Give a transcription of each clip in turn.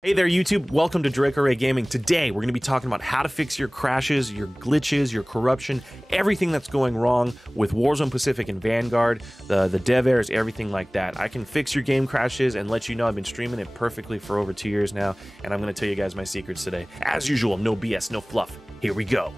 Hey there, YouTube. Welcome to Draco Ray Gaming. Today, we're going to be talking about how to fix your crashes, your glitches, your corruption, everything that's going wrong with Warzone Pacific and Vanguard, the, the dev errors, everything like that. I can fix your game crashes and let you know I've been streaming it perfectly for over two years now, and I'm going to tell you guys my secrets today. As usual, no BS, no fluff. Here we go.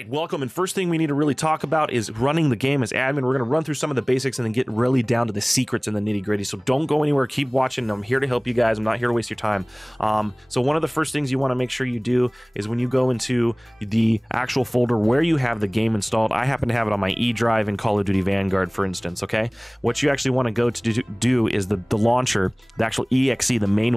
Right, welcome. And first thing we need to really talk about is running the game as admin. We're going to run through some of the basics and then get really down to the secrets and the nitty gritty. So don't go anywhere. Keep watching. I'm here to help you guys. I'm not here to waste your time. Um, so one of the first things you want to make sure you do is when you go into the actual folder where you have the game installed. I happen to have it on my E drive in Call of Duty Vanguard, for instance. Okay, what you actually want to go to do, is the the launcher, the actual exe, the main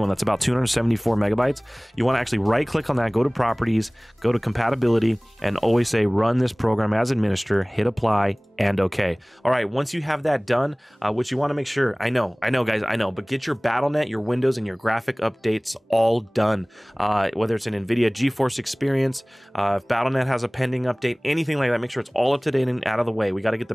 one that's about 274 megabytes. You want to actually right click on that, go to properties, go to compatibility, and always say run this program as administrator, hit apply, and okay. All right, once you have that done, uh, which you want to make sure, I know, I know, guys, I know, but get your BattleNet, your Windows, and your graphic updates all done. Uh, whether it's an NVIDIA GeForce experience, uh, if BattleNet has a pending update, anything like that, make sure it's all up to date and out of the way. We got to get the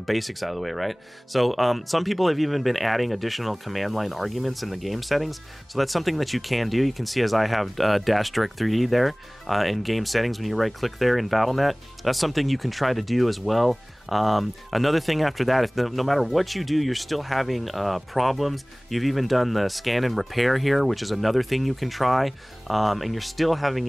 basics out of the way, right? So um, some people have even been adding additional command line arguments in the game settings. So that's something that you can do. You can see as I have uh, Dash Direct 3D there uh, in game settings when you right click there in BattleNet. That's something you can try to do as well. Um, another thing after that, if the, no matter what you do, you're still having uh, problems. You've even done the scan and repair here, which is another thing you can try, um, and you're still having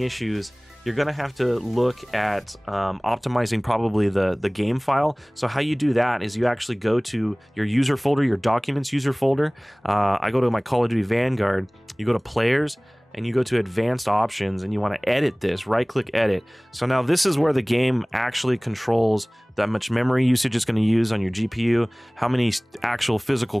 issues you're to have to look at um, optimizing probably the, the game file. So how you do that is you actually go to your user folder, your documents user folder. Uh, I go to my Call of Duty Vanguard. You go to players and you go to advanced options and you want to edit this right click edit so now this is where the game actually controls that much memory usage it's going to use on your GPU how many actual physical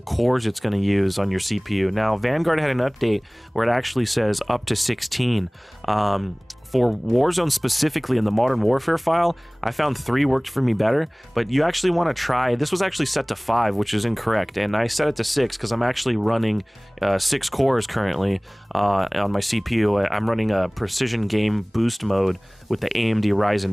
cores it's going to use on your CPU now Vanguard had an update where it actually says up to 16 um, for Warzone specifically in the Modern Warfare file, I found three worked for me better, but you actually want to try, this was actually set to five, which is incorrect, and I set it to six because I'm actually running uh, six cores currently uh, on my CPU. I'm running a precision game boost mode with the AMD Ryzen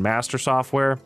Master software.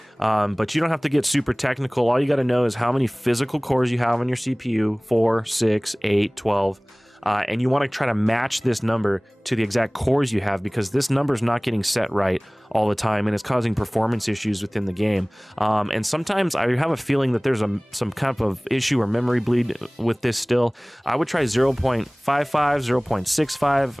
Um, but you don't have to get super technical. All you got to know is how many physical cores you have on your CPU 4, 6, 8, 12 uh, and you want to try to match this number to the exact cores you have because this number is not getting set right all the time and it's causing performance issues within the game. Um, and sometimes I have a feeling that there's a, some kind of issue or memory bleed with this still. I would try 0.55, 0.65,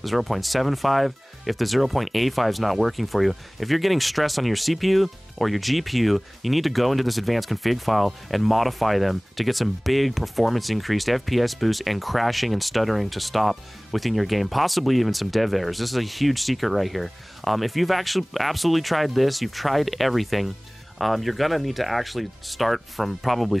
0.75 if the 0.85 is not working for you. If you're getting stress on your CPU, or your GPU, you need to go into this advanced config file and modify them to get some big performance increased FPS boost and crashing and stuttering to stop within your game, possibly even some dev errors. This is a huge secret right here. Um, if you've actually absolutely tried this, you've tried everything, um, you're gonna need to actually start from probably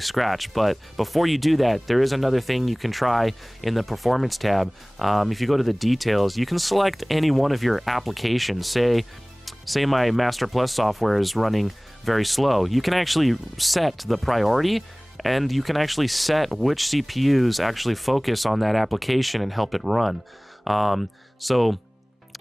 scratch. But before you do that, there is another thing you can try in the performance tab. Um, if you go to the details, you can select any one of your applications. Say say my Master Plus software is running very slow, you can actually set the priority and you can actually set which CPUs actually focus on that application and help it run. Um, so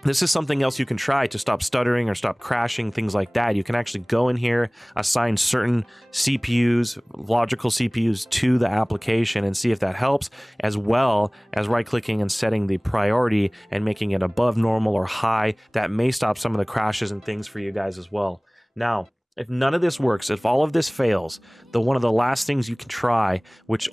this is something else you can try to stop stuttering or stop crashing, things like that. You can actually go in here, assign certain CPUs, logical CPUs to the application and see if that helps, as well as right clicking and setting the priority and making it above normal or high. That may stop some of the crashes and things for you guys as well. Now, if none of this works, if all of this fails, the one of the last things you can try, which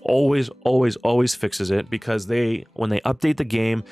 always, always, always fixes it, because they when they update the game,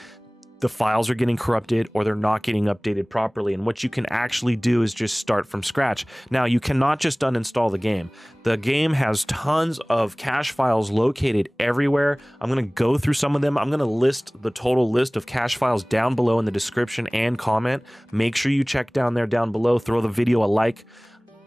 the files are getting corrupted or they're not getting updated properly. And what you can actually do is just start from scratch. Now, you cannot just uninstall the game. The game has tons of cache files located everywhere. I'm going to go through some of them. I'm going to list the total list of cache files down below in the description and comment. Make sure you check down there down below. Throw the video a like.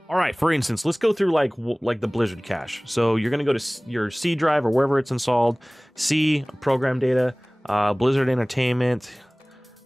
All right, for instance, let's go through like like the Blizzard cache. So you're going to go to your C drive or wherever it's installed, C program data, uh, Blizzard Entertainment,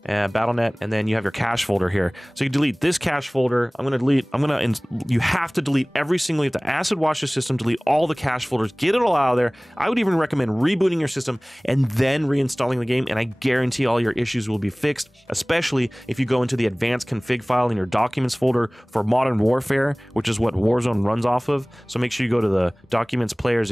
uh, BattleNet, and then you have your cache folder here. So you delete this cache folder. I'm going to delete, I'm going to, you have to delete every single, you have to acid wash the system, delete all the cache folders, get it all out of there. I would even recommend rebooting your system and then reinstalling the game, and I guarantee all your issues will be fixed, especially if you go into the advanced config file in your documents folder for Modern Warfare, which is what Warzone runs off of. So make sure you go to the documents players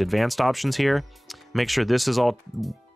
advanced options here make sure this is all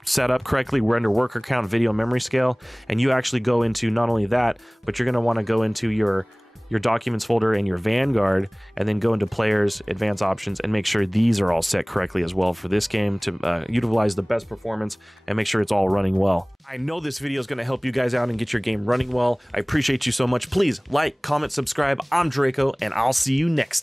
set up correctly. We're under worker count, video memory scale, and you actually go into not only that, but you're going to want to go into your your documents folder and your Vanguard, and then go into players, advanced options, and make sure these are all set correctly as well for this game to uh, utilize the best performance and make sure it's all running well. I know this video is going to help you guys out and get your game running well. I appreciate you so much. Please like, comment, subscribe. I'm Draco, and I'll see you next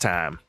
time.